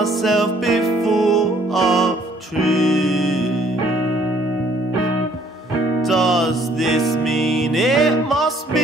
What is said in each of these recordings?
myself be full of truth. Does this mean it must be?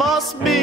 must be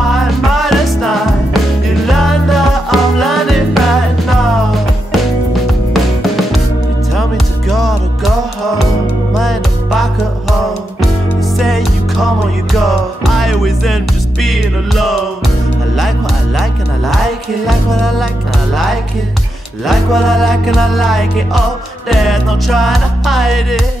it, like what I like, and I like it. Like what I like, and I like it. Oh, there's no trying to hide it.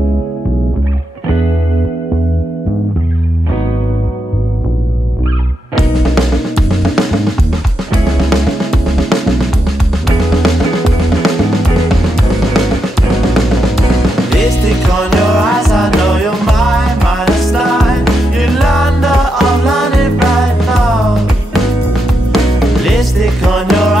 lipstick on your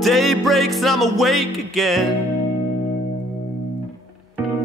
day breaks and I'm awake again.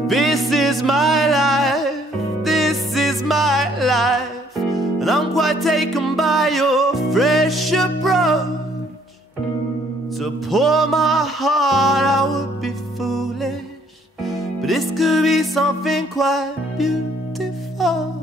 This is my life, this is my life, and I'm quite taken by your fresh approach. To pour my heart, I would be foolish, but this could be something quite beautiful.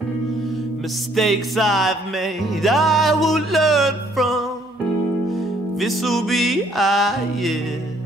Mistakes I've made. This'll be our year.